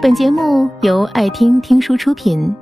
本节目由爱听听书出品。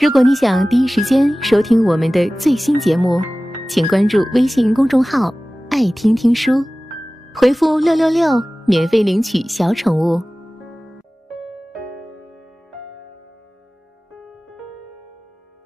如果你想第一时间收听我们的最新节目，请关注微信公众号“爱听听书”，回复“六六六”免费领取小宠物。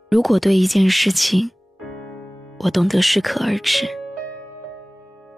如果对一件事情，我懂得适可而止，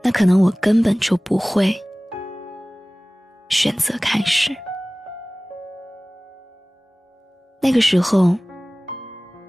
那可能我根本就不会选择开始。那个时候，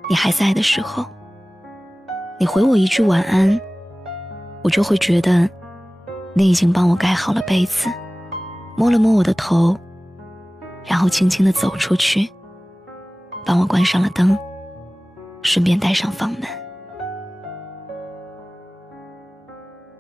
你还在的时候，你回我一句晚安，我就会觉得你已经帮我盖好了被子，摸了摸我的头，然后轻轻的走出去，帮我关上了灯，顺便带上房门。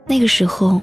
那个时候，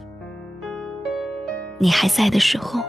你还在的时候，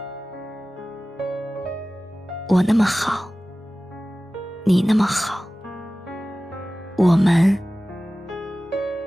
我那么好。你那么好，我们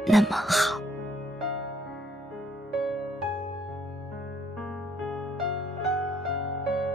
那么好。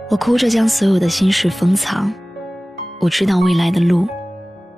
我哭着将所有的心事封藏，我知道未来的路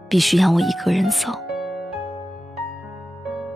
必须要我一个人走。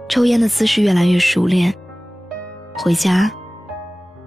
抽烟的姿势越来越熟练，回家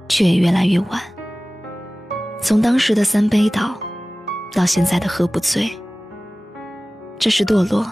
却也越来越晚。从当时的三杯倒，到现在的喝不醉。这是堕落，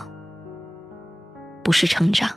不是成长。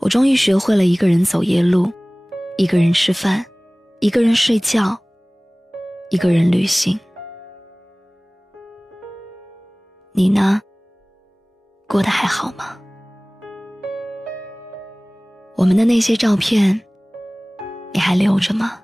我终于学会了一个人走夜路，一个人吃饭，一个人睡觉，一个人旅行。你呢？过得还好吗？我们的那些照片，你还留着吗？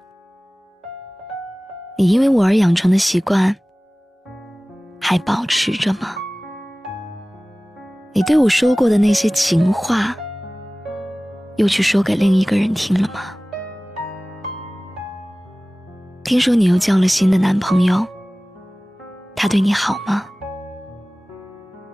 你因为我而养成的习惯。还保持着吗？你对我说过的那些情话，又去说给另一个人听了吗？听说你又交了新的男朋友，他对你好吗？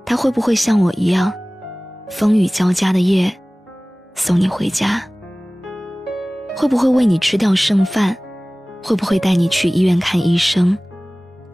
他会不会像我一样，风雨交加的夜送你回家？会不会为你吃掉剩饭？会不会带你去医院看医生？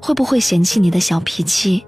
会不会嫌弃你的小脾气？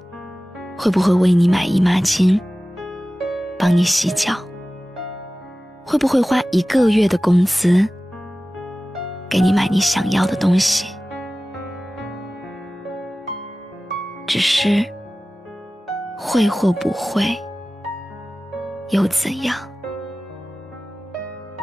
会不会为你买姨妈巾，帮你洗脚？会不会花一个月的工资给你买你想要的东西？只是会或不会，又怎样？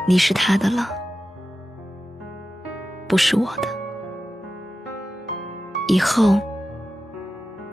你是他的了，不是我的。以后，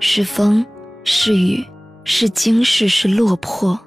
是风，是雨，是惊世，是落魄，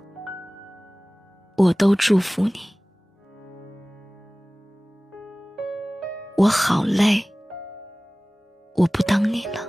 我都祝福你。我好累，我不等你了。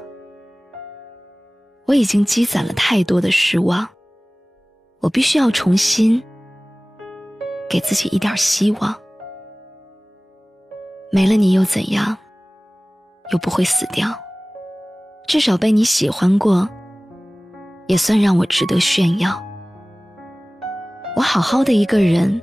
我已经积攒了太多的失望，我必须要重新给自己一点希望。没了你又怎样？又不会死掉。至少被你喜欢过，也算让我值得炫耀。我好好的一个人，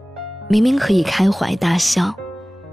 明明可以开怀大笑，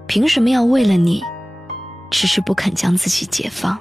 凭什么要为了你，迟迟不肯将自己解放？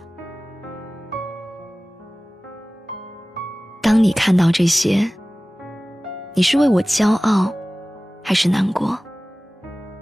当你看到这些，你是为我骄傲，还是难过？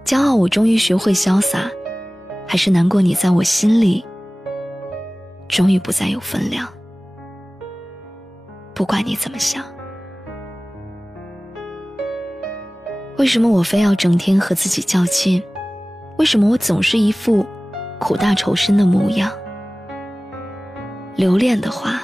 骄傲我终于学会潇洒，还是难过你在我心里？终于不再有分量。不管你怎么想，为什么我非要整天和自己较劲？为什么我总是一副苦大仇深的模样？留恋的话，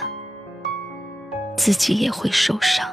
自己也会受伤。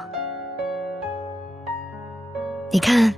你看，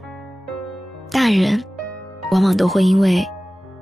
大人往往都会因为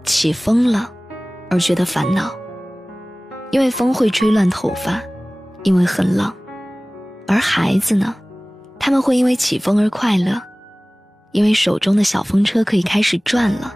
起风了而觉得烦恼。因为风会吹乱头发，因为很冷；而孩子呢，他们会因为起风而快乐，因为手中的小风车可以开始转了，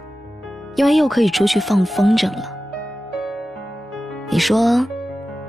因为又可以出去放风筝了。你说，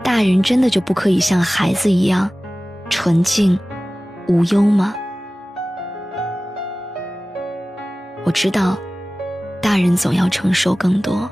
大人真的就不可以像孩子一样纯净无忧吗？我知道，大人总要承受更多。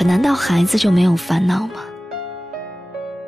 可难道孩子就没有烦恼吗？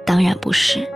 当然不是，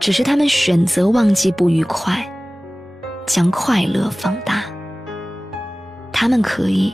只是他们选择忘记不愉快，将快乐放大。他们可以，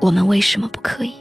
我们为什么不可以？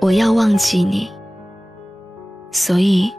我要忘记你，所以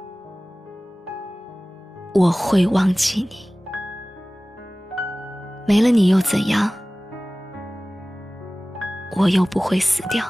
我会忘记你。没了你又怎样？我又不会死掉。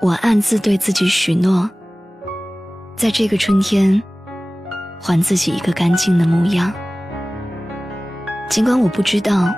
我暗自对自己许诺，在这个春天，还自己一个干净的模样。尽管我不知道，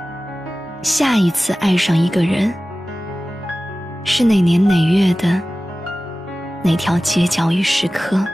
下一次爱上一个人，是哪年哪月的哪条街角与时刻，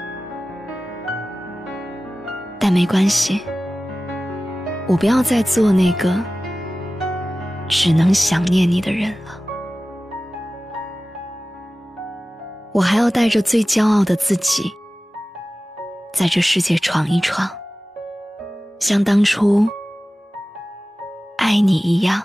但没关系，我不要再做那个只能想念你的人了。我还要带着最骄傲的自己，在这世界闯一闯，像当初爱你一样，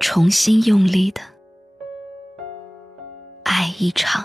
重新用力的爱一场。